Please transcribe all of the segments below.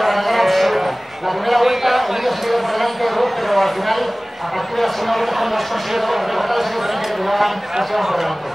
La primera vuelta, el vídeo se quedó por pero al final, a partir de la segunda vuelta, cuando hemos conseguido es diferente que las llevan por delante.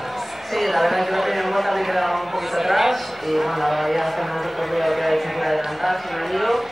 Sí, la verdad es que la primera vuelta me quedaba un poquito atrás y bueno, la verdad ya hasta un recorrido que adelantar el lío.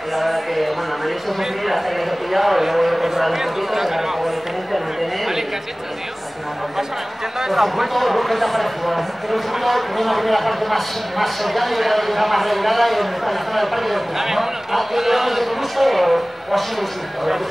Y la verdad que, bueno, me han hecho sufrir hasta que he pillado y luego he controlado un poquito, era un poco diferente, mantener. Vale, ¿qué has hecho, tío? Luca está para jugar. Pero el segundo tiene una primera parte más, y la otra más regulada y en la zona del. ¿Ha de tu gusto o, o ha sido distinto? ¿O lo que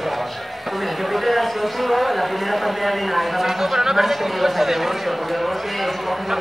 yo era explosivo, la primera parte de arena era más, pero no puesto de porque el bosque es un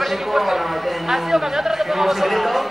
Ha sido secreto.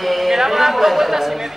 Quedaba dos poco vueltas y.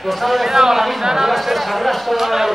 De todo lo la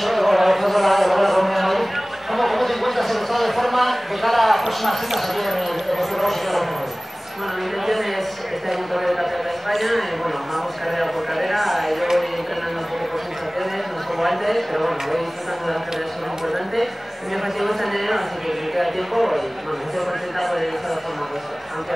de la de la Comunidad de Madrid. ¿Cómo, ¿Cómo te encuentras en el estado de forma de cara a las próximas citas aquí en el en de? Bueno, mi intención es este año correr el Campeonato de España, y bueno, vamos carrera por carrera, yo voy entrenando un poco por sensaciones, no es como antes, pero bueno, voy disfrutando de las carreras que es mi objetivo en enero, así que me queda tiempo y bueno, estoy contenta por el estado de forma puesto. Aunque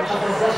muchas